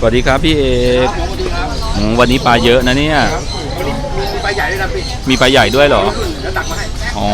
สวัสดีครับพี่เอกครับผมสวัสดีครับอืมวันนี้ปลาเยอะนะเนี่ยครับวันนี้มีปลาใหญ่ด้วยนะพี่มีปลาใหญ่ด้วยเหรอขึ้นแล้วตักมาให้อ๋อ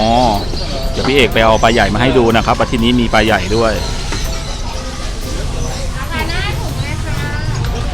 เดี๋ยวพี่เอกไปเอาปลาใหญ่มาให้ดูนะครับอาทิตย์นี้มีปลาใหญ่ด้วย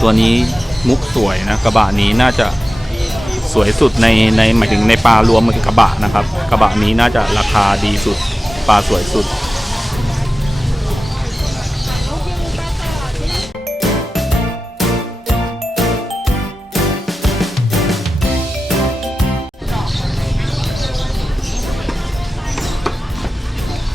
ตัวนี้มุกสวยนะกระบะนี้น่าจะสวยสุดในในหมายถึงในปลารวมกับกระบะนะครับ กระบะนี้น่าจะราคาดีสุดปลาสวยสุด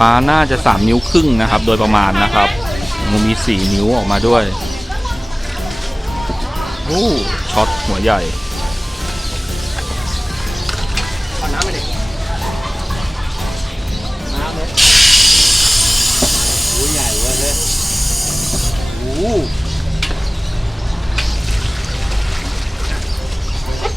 ปลาน่าจะสามนิ้วครึ่งนะครับ โดยประมาณนะครับมันมีสี่นิ้วออกมาด้วย โอ้ช็อตหัวใหญ่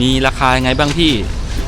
มีราคายังไงบ้างพี่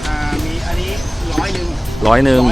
อ่ามีอันนี้ร้อยหนึ่ง ร้อยหนึ่ง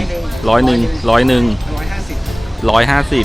ร้อยหนึ่งร้อยหนึ่งร้อยห้าสิบร้อยห้าสิบ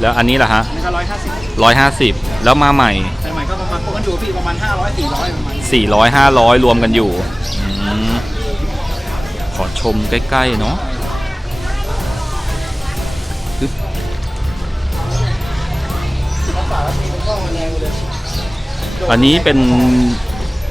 แล้วอันนี้ล่ะฮะอันนี้ก็ร้อยห้าสิบร้อยห้าสิบแล้วมาใหม่แต่ใหม่ก็ประมาณพวกกันอยู่พี่ประมาณห้าร้อยสี่ร้อยประมาณนี้สี่ร้อยห้าร้อยรวมกันอยู่อมขอชมใกล้ๆเนาะปึ๊บอันนี้เป็น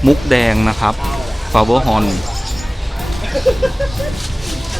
มุกแดงนะครับฟาเวอร์ฮอน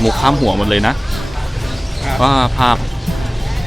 มุกข้ามหัวหมดเลยนะ ว่าภาพ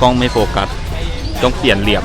กล้องไม่โฟกัสต้องเปลี่ยนเหลี่ยม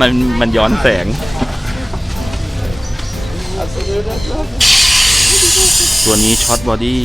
มันมันย้อนแสง ตัวนี้ช็อตบอดี้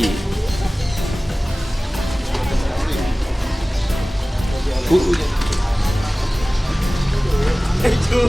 อุ๊ย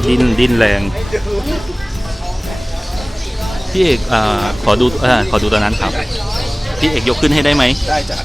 ดิ้นดิ้นแรง พี่เอกอ่าขอดูอ่าขอดูตัวนั้นครับ พี่เอกยกขึ้นให้ได้ไหม ได้จ้ะ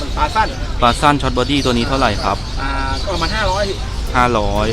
มันปลาสั้นปลาสั้นช็อตบอดี้ตัวนี้เท่าไหร่ครับ อ่า ก็ประมาณห้าร้อยพี่ห้าร้อย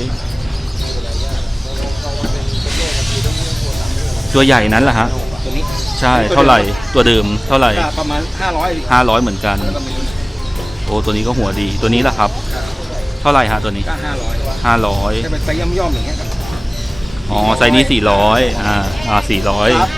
ตัวใหญ่นั้นแหละฮะ ตัวนี้ ใช่ เท่าไหร่ ตัวเดิมเท่าไหร่ก็ประมาณห้าร้อยพี่ห้าร้อยเหมือนกันแล้วก็มีโอ้ ตัวนี้ก็หัวดี ตัวนี้ล่ะครับ เท่าไหร่ฮะตัวนี้ก็ห้าร้อยห้าร้อยจะเป็นไซส์ย่อมๆอย่างเงี้ยครับ อ๋อไซส์นี้สี่ร้อยอ่าอ่าสี่ร้อยครับ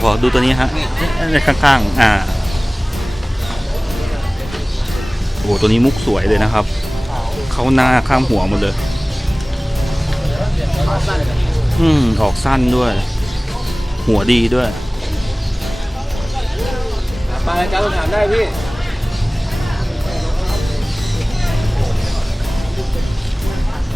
ขอดูตัวนี้ฮะในข้างๆ อ่า โอ้ตัวนี้มุกสวยเลยนะครับ เข้าหน้าข้ามหัวหมดเลย อืม ออกสั้นด้วย หัวดีด้วยปลารายการเราถามได้พี่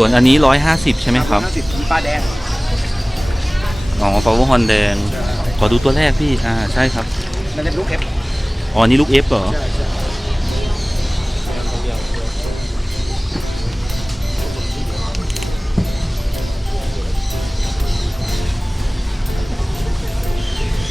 ส่วนอันนี้ร้อยห้าสิบใช่ไหมครับ ห้าสิบมีปลาแดงอ๋อฟาวเวอร์ฮอนแดง ขอดูตัวแรกพี่ อ่า ใช่ครับ มันเป็นลูกเอฟอ๋อ นี่ลูกเอฟเหรอ ใช่ใช่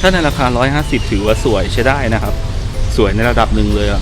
ถ้าในราคา 150 ถือว่าสวยใช้ได้นะครับ สวยในระดับหนึ่งเลยอะ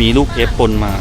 มีลูกเอฟปนมา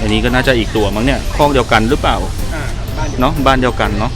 อันนี้ก็น่าจะอีกตัวมั้งเนี่ยคอกเดียวกันหรือเปล่าอ่าบ้านเดียวเนาะบ้านเดียวกันเนาะ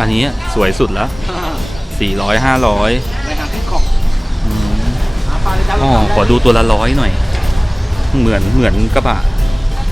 อันนี้สวยสุดแล้วอ่า400 500ในทางที่ของอืมหาปลารายการอ๋เราอถามได้ขอดูตัวละร้อยหน่อย เหมือนเหมือนกระบะ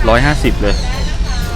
ร้อยห้าสิบเลย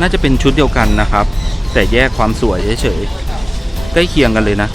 น่าจะเป็นชุดเดียวกันนะครับ แต่แยกความสวยเฉยๆใกล้เคียงกันเลยนะ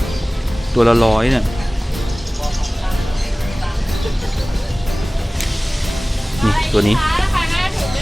ตัวละร้อยเนี่ย นี่ตัวนี้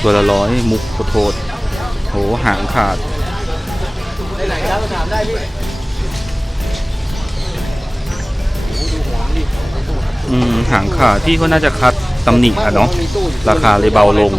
ตัวละร้อยมุกโทษโหหางขาดไหนการเราถามได้พี่อืมหางขาดที่เขาน่าจะคัดตำหนิอะเนาะราคาเลยเบาลง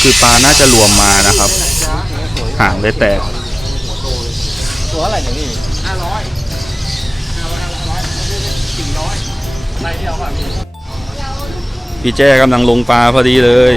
คือปลาน่าจะรวมมานะครับ หางเลยแตกตัวอะไรเนี่ยพี่ห้าร้อยห้าร้อยห้าร้อยสี่ร้อยอะไรที่เอาป่ะพี่ พี่แจ้กำลังลงปลาพอดีเลย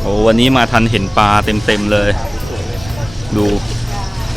โอ้วันนี้มาทันเห็นปลาเต็มเต็มเลย ดู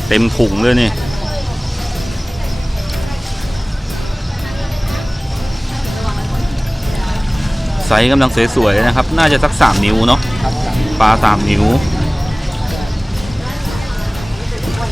เต็มถุงเลยนี่ไซส์กำลังสวยๆนะครับ น่าจะสักสามนิ้วเนาะปลาสามนิ้ว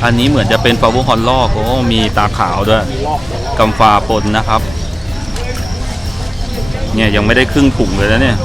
อันนี้เหมือนจะเป็นปลาบูฮอลลอกโอ้มีตาขาวด้วยกำฟาปนนะครับ เนี่ยยังไม่ได้ครึ่งถุงเลยนะเนี่ย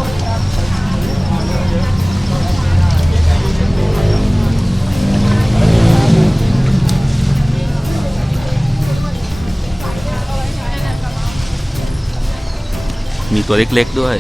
มีตัวเล็กๆด้วย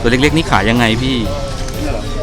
ตัวเล็กๆนี่ขายยังไงพี่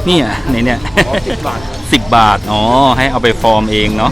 เนี่ยเหรอเนี่ยในเนี่ยอ๋อสิบบาทสิบบาทอ๋อให้เอาไปฟอร์มเองเนาะ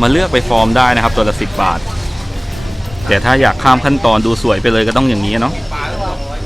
มาเลือกไปฟอร์มได้นะครับ ตัวละสิบบาท แต่ถ้าอยากข้ามขั้นตอนดูสวยไปเลยก็ต้องอย่างนี้เนาะ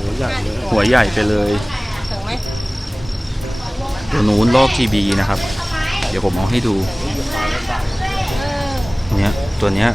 หัวใหญ่เลยหัวใหญ่ไปเลยตัวนู้นลอกทีบีนะครับ เดี๋ยวผมเอาให้ดูเนี่ยตัวเนี้ย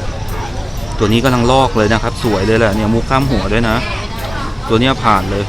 ตัวนี้กำลังลอกเลยนะครับ สวยเลยแหละเนี่ยมุกข้ามหัวด้วยนะ ตัวเนี้ยผ่านเลย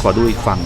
ขอดูอีกฝั่ง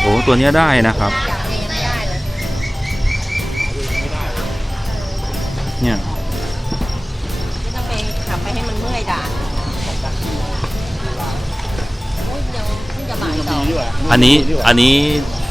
โอ้ตัวเนี้ยได้นะครับเองไม่ได้เลยเนี่ย ให้มันเมื่อยด่านโอ้ยยังเพิ่งจะบ่ายสองดีด้วยอันนี้ดีด้วยอันนี้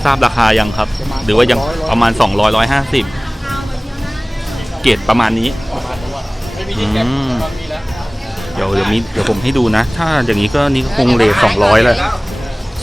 ทราบราคายังครับ หรือว่ายังประมาณ 200 150 เกรดประมาณนี้ประมาณนี้ว่าไม่มีที่เก็บอืมตอนนี้แล้วเดี๋ยวเดี๋ยวมีเดี๋ยวผมให้ดูนะ ถ้าอย่างนี้ก็นี่ก็คงเลท200แหละ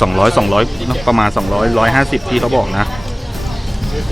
200 200เนอะประมาณ 200 150 ที่เขาบอกนะ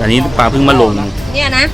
อันนี้ปลาเพิ่งมาลงเนี่ยนะ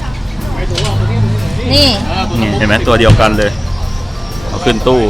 นี่เออตัวนี่นี้เห็นไหมตัวเดียวกันเลย เอาขึ้นตู้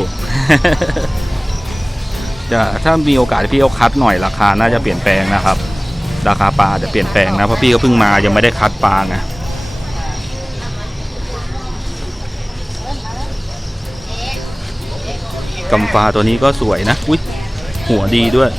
จะถ้ามีโอกาสพี่เอาคัดหน่อยราคาน่าจะเปลี่ยนแปลงนะครับ ราคาปลาจะเปลี่ยนแปลงนะเพราะพี่ก็เพิ่งมายังไม่ได้คัดปลาไงกำปลาตัวนี้ก็สวยนะอุ้ยหัวดีด้วย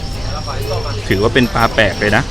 ถือว่าเป็นปลาแปลกเลยนะ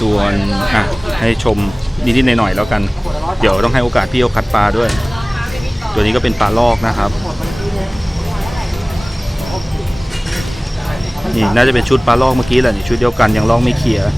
ส่วนอะให้ชม นิดๆหน่อยๆแล้วกัน เดี๋ยวต้องให้โอกาสพี่เอาคัดปลาด้วย ตัวนี้ก็เป็นปลาลอกนะครับ นี่น่าจะเป็นชุดปลาลอกเมื่อกี้แหละนี่ชุดเดียวกันยังลอกไม่เคลียร์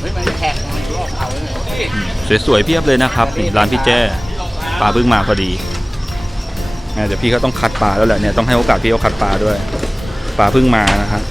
เฮ้ยมันแข็มันรอบเขาเลยสวยๆเพียบเลยนะครับร้านพี่แจ้ปลาเพิ่งมาพอดี เดี๋ยวพี่ก็ต้องคัดปลาแล้วแหละเนี่ยต้องให้โอกาสพี่เขาคัดปลาด้วยปลาเพิ่งมานะครับ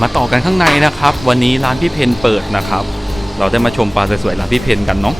มาต่อกันข้างในนะครับ วันนี้ร้านพี่เพนเปิดนะครับ เราได้มาชมปลาสวยๆร้านพี่เพนกันเนาะ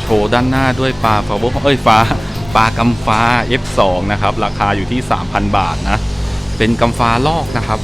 โชว์ด้านหน้าด้วยปลาฟาโบเอ้ยฟ้าปลากำฟ้า F2 นะครับ ราคาอยู่ที่ 3,000 บาทนะ เป็นกำฟ้าลอกนะครับ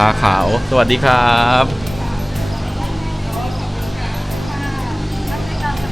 ตาขาว สวัสดีครับ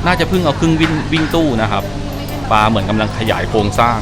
น่าจะเพิ่งเอาครึ่งวิ่งวิ่งตู้นะครับ ปลาเหมือนกำลังขยายโครงสร้าง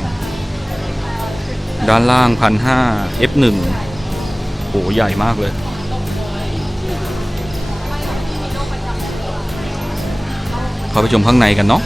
ด้านล่างพันห้า F1 โหใหญ่มากเลย เข้าไปชมข้างในกันเนาะ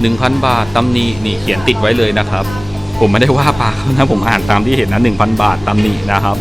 หนึ่งพันบาทตำนินี่เขียนติดไว้เลยนะครับ ผมไม่ได้ว่าปลาเขานะผมอ่านตามที่เห็นนะหนึ่งพันบาทตำหนินะครับ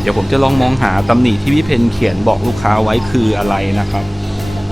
เดี๋ยวผมจะลองมองหาตำหนิที่พี่เพนเขียนบอกลูกค้าไว้คืออะไรนะครับ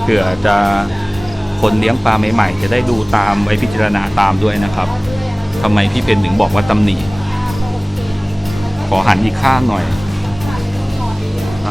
เผื่อจะคนเลี้ยงปลาใหม่ๆ จะได้ดูตามไว้พิจารณาตามด้วยนะครับทำไมพี่เพนถึงบอกว่าตำหนิขอหันอีกข้างหน่อยอ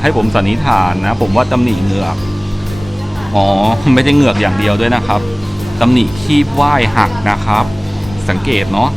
ให้ผมสันนิษฐานนะ ผมว่าตำหนิเหงือก อ๋อ ไม่ได้เหงือกอย่างเดียวด้วยนะครับ ตำหนิคีบว่ายหักนะครับ สังเกตเนาะ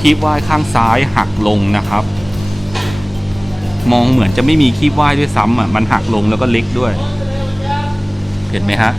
คีบว่ายข้างซ้ายหักลงนะครับ มองเหมือนจะไม่มีคีบว่ายด้วยซ้ำอะมันหักลงแล้วก็เล็กด้วย เห็นไหมฮะ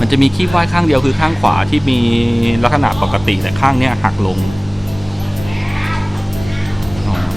มันจะมีคีบว่ายข้างเดียวคือข้างขวาที่มีลักษณะปกติแต่ข้างเนี้ยหักลง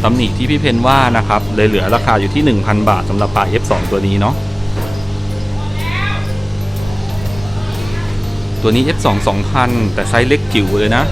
ตำหนิที่พี่เพนว่านะครับเลยเหลือราคาอยู่ที่ 1,000 บาทสำหรับปลา F2 ตัวนี้เนาะ ตัวนี้ F2 2,000แต่ไซส์เล็กจิ๋วเลยนะ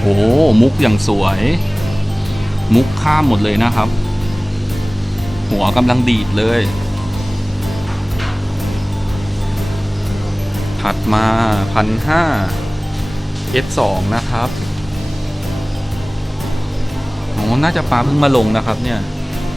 โอ้มุกอย่างสวย มุกข้ามหมดเลยนะครับ หัวกำลังดีดเลย ถัดมาพันห้า F2 นะครับอ๋อน่าจะปลาเพิ่งมาลงนะครับเนี่ย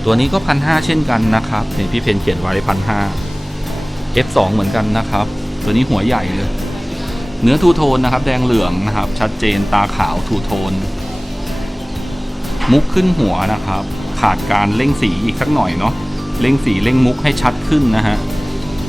ตัวนี้ก็พันห้าเช่นกันนะครับเห็นพี่เพนเขียนไว้พันห้า F2 เหมือนกันนะครับ ตัวนี้หัวใหญ่เลย เนื้อทูโทนนะครับ แดงเหลืองนะครับ ชัดเจนตาขาวทูโทน มุกขึ้นหัวนะครับ ขาดการเร่งสีอีกสักหน่อยเนาะเร่งสีเร่งมุกให้ชัดขึ้นนะฮะ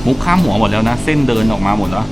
มุกข้ามหัวหมดแล้วนะ เส้นเดินออกมาหมดแล้ว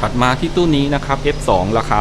ถัดมาที่ตู้นี้นะครับ F2 ราคา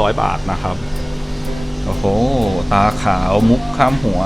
3,500 บาทนะครับ โอ้โห ตาขาวมุกข้ามหัว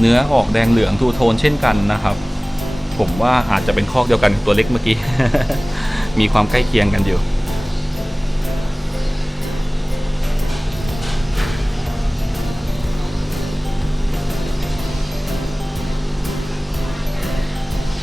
เนื้อออกแดงเหลืองทูโทนเช่นกันนะครับ ผมว่าอาจจะเป็นคอกเดียวกันตัวเล็กเมื่อกี้ มีความใกล้เคียงกันอยู่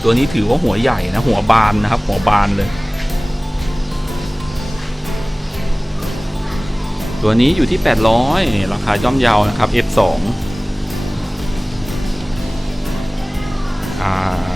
ตัวนี้ถือว่าหัวใหญ่นะ หัวบานนะครับ หัวบานเลย ตัวนี้อยู่ที่ 800 ราคาย่อมเยาวนะครับ F2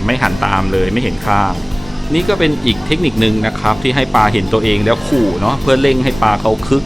ไม่หันตามเลยไม่เห็นข้าง นี่ก็เป็นอีกเทคนิคนึงนะครับ ที่ให้ปลาเห็นตัวเองแล้วขู่เนาะเพื่อเร่งให้ปลาเขาคึก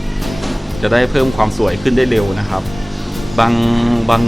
จะได้เพิ่มความสวยขึ้นได้เร็วนะครับ บางบาง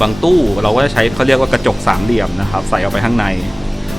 บางตู้เราก็จะใช้เขาเรียกว่ากระจกสามเหลี่ยมนะครับ ใส่เอาไปข้างใน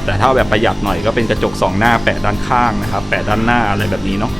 แต่ถ้าแบบประหยัดหน่อยก็เป็นกระจกสองหน้าแปะด้านข้างนะครับ แปะด้านหน้าอะไรแบบนี้เนาะ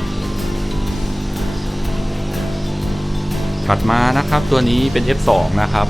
ถัดมานะครับตัวนี้เป็น F2 นะครับ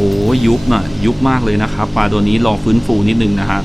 อ้ยยุบน่ะยุบมากเลยนะครับปลาตัวนี้รอฟื้นฟูนิดนึงนะฮะ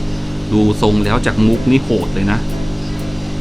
ดูทรงแล้วจากมุกนี่โหดเลยนะ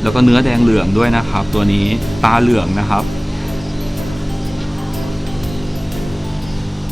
แล้วก็เนื้อแดงเหลืองด้วยนะครับ ตัวนี้ตาเหลืองนะครับ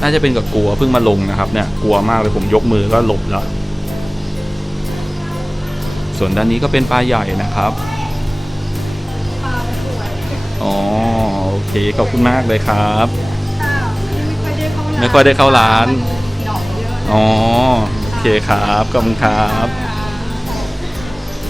น่าจะเป็นกับกลัวเพิ่งมาลงนะครับเนี่ยกลัวมากเลยผมยกมือก็หลบแล้วส่วนด้านนี้ก็เป็นปลาใหญ่นะครับอ๋อโอเคขอบคุณมากเลยครับ ไม่ค่อยได้เข้าร้าน อ๋อ โอเคครับขอบคุณครับ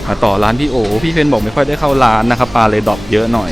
มาต่อร้านพี่โอ พี่เพนบอกไม่ค่อยได้เข้าร้านนะครับปลาเลยดรอปเยอะหน่อย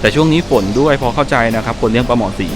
แต่ช่วงนี้ฝนด้วยพอเข้าใจนะครับคนเลี้ยงปลาหมอสี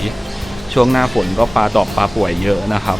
ช่วงหน้าฝนก็ปลาดรอปปลาป่วยเยอะนะครับ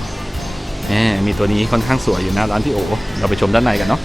แหมมีตัวนี้ค่อนข้างสวยอยู่นะร้านพี่โอ เราไปชมด้านในกันเนาะ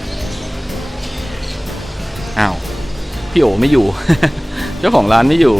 อ้าว พี่โอไม่อยู่ เจ้าของร้านไม่อยู่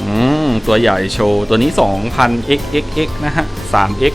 อืมตัวใหญ่โชว์ ตัวนี้ 2,000 xxx นะฮะ 3x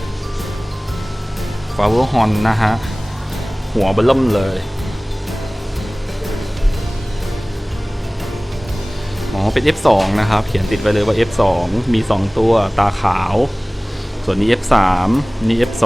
Flower Horn นะฮะ หัวบลล่มเลยอ๋อเป็น F2 นะครับ เขียนติดไว้เลยว่า F2 มี 2 ตัวตาขาว ส่วนนี้ F3 นี่ F2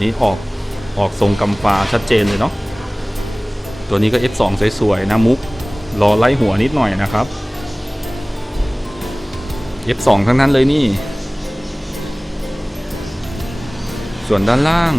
นี่ออกออกทรงกำฟ้าชัดเจนเลยเนาะตัวนี้ก็ F2 สวยๆนะมุกรอไล่หัวนิดหน่อยนะครับ F2 ทั้งนั้นเลยนี่ ส่วนด้านล่าง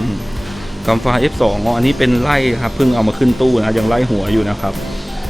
กำฟ้า F2 อ๋ออันนี้เป็นไล่ครับเพิ่งเอามาขึ้นตู้นะยังไล่หัวอยู่นะครับ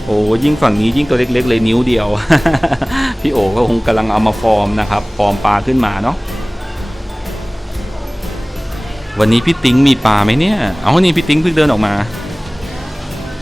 โอ้ยิ่งฝั่งนี้ยิ่งตัวเล็ก ๆ เลยนิ้วเดียว พี่โอก็คงกำลังเอามาฟอร์มนะครับ ฟอร์มปลาขึ้นมาเนาะวันนี้พี่ติ้งมีปลาไหมเนี่ยเอานี่พี่ติ้งเพิ่งเดินออกมา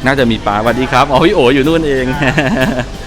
น่าจะมีปลาสวัสดีครับอ๋อพี่โออยู่นู่นเอง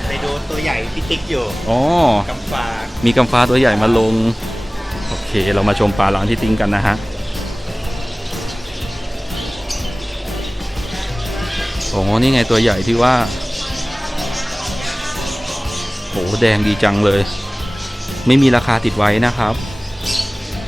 ไปดูตัวใหญ่พี่ติ๊กอยู่อ๋อกำฟ้า มีกำฟ้าตัวใหญ่มาลง โอเค เรามาชมปลาหลังที่ติ้งกันนะฮะโอ้นี่ไงตัวใหญ่ที่ว่าโหแดงดีจังเลย ไม่มีราคาติดไว้นะครับ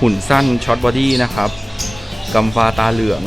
หุ่นสั้นช็อตบอดี้นะครับกำฟ้าตาเหลือง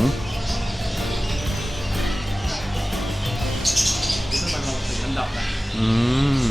อืม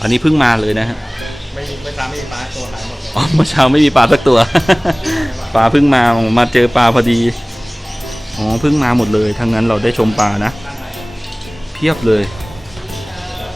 อันนี้เพิ่งมาเลยนะฮะ ไม่มีไม่ตามไม่มีปลาตัวหายหมดเลยอ๋อเมื่อเช้าไม่มีปลาสักตัว ปลาเพิ่งมามาเจอปลาพอดีอ๋อเพิ่งมาหมดเลยทั้งนั้นเราได้ชมปลานะ เพียบเลย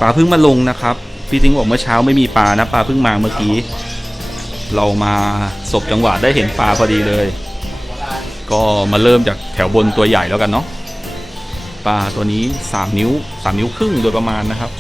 ปลาเพิ่งมาลงนะครับ พี่ทิ้งบอกเมื่อเช้าไม่มีปลานะปลาเพิ่งมาเมื่อกี้ เรามาสบจังหวะได้เห็นปลาพอดีเลย ก็มาเริ่มจากแถวบนตัวใหญ่แล้วกันเนาะปลาตัวนี้สามนิ้วสามนิ้วครึ่งโดยประมาณนะครับ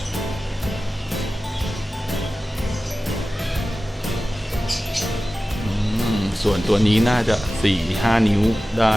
ส่วนตัวนี้น่าจะสี่ห้านิ้วได้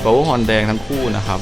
โปรฮอนแดงทั้งคู่นะครับ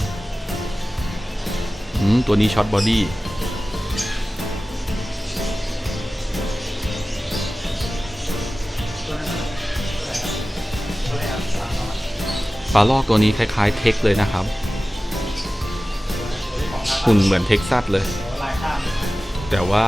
ตัวนี้ช็อตบอดี้ปลาลอกตัวนี้คล้าย ๆ เทคเลยนะครับ หุ่นเหมือนเท็กซัสเลย แต่ว่า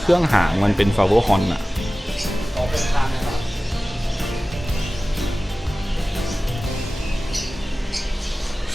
เครื่องหางมันเป็นฟา v ว r ฮอนอะ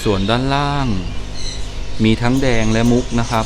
ส่วนด้านล่าง มีทั้งแดงและมุกนะครับ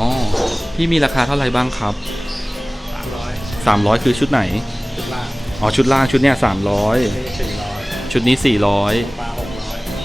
อ๋อ พี่มีราคาเท่าไหร่บ้างครับสามร้อย300 คือชุดไหนจุดล่าง อ๋อ ชุดล่างชุดเนี้ย300นี่สี่ร้อยชุดนี้ 400ปลาหกร้อย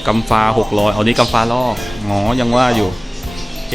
กำฟ้า 600 เอานี้กำฟ้าลอกอ๋อยังว่าอยู่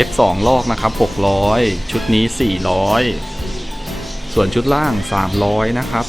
F2 ลอกนะครับ600 ชุดนี้ 400 ส่วนชุดล่าง 300 นะครับ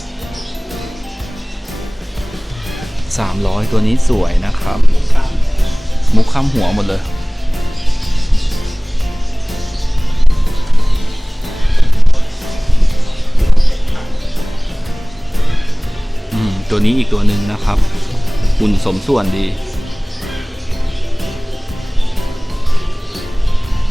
300 ตัวนี้สวยนะครับมมุกข้ามหัวหมดเลย อืม ตัวนี้อีกตัวหนึ่งนะครับหุ่นสมส่วนดี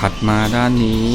ถัดมาด้านนี้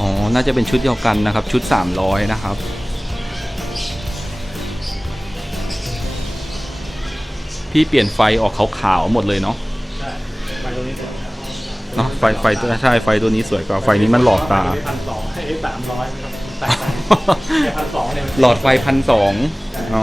อ๋อ น่าจะเป็นชุดเดียวกันนะครับ ชุด 300 นะครับ พี่เปลี่ยนไฟออกขาวๆหมดเลยเนาะใช่ไปตรงนี้เสร็จเนาะไฟไฟตัวใช่ไฟตัวนี้สวยกว่าไฟนี้มันหลอกตาพันสองให้สามร้อยนะครับแตกต่างเนี่ยพันสองเนี่ยหลอดไฟพันสองอ๋อ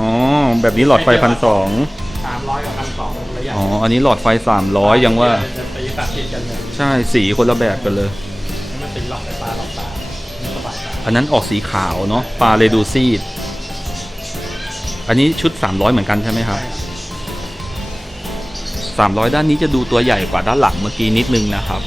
แบบนี้หลอดไฟพันสองสามร้อยกับพันสองระยะอ๋อ อันนี้หลอดไฟสามร้อยยังว่า จะตีตัดติดกันเลยใช่สีคนละแบบกันเลย มันตีหลอกตาหลอกตามันสบายตาอันนั้นออกสีขาวเนาะปลาเรดูซีด อันนี้ชุด 300 เหมือนกันใช่ไหมครับ 300 ด้านนี้จะดูตัวใหญ่กว่าด้านหลังเมื่อกี้นิดนึงนะครับ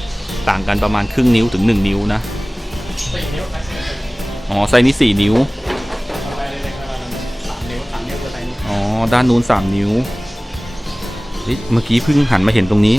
ต่างกันประมาณครึ่งนิ้วถึง 1 นิ้วนะ สี่นิ้วไปอ๋อ ไซส์นี้ 4 นิ้วเอาไปเล็กๆแล้วมันสามนิ้วสามนิ้วคือไซส์นี้อ๋อ ด้านนู้น 3 นิ้ว เมื่อกี้เพิ่งหันมาเห็นตรงนี้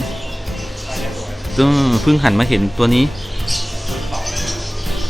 แล้วพิ่งหันมาเห็นตัวนี้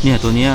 เนี่ยตัวเนี้ย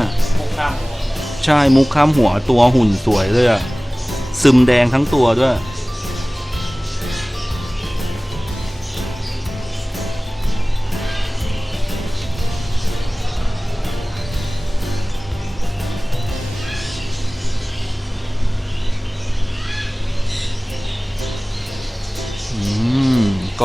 ใช่มุกข้ามหัวตัวหุ่นสวยเลยอะซึมแดงทั้งตัวด้วย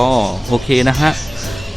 ก็โอเคนะฮะ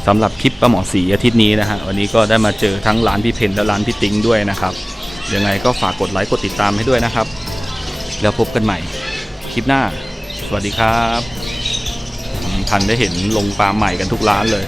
สำหรับคลิปประหมอสีอาทิตย์นี้นะฮะวันนี้ก็ได้มาเจอทั้งร้านพี่เพนและร้านพี่ติ๊งด้วยนะครับยังไงก็ฝากกดไลค์กดติดตามให้ด้วยนะครับ แล้วพบกันใหม่คลิปหน้า สวัสดีครับทันได้เห็นลงปลาใหม่กันทุกร้านเลย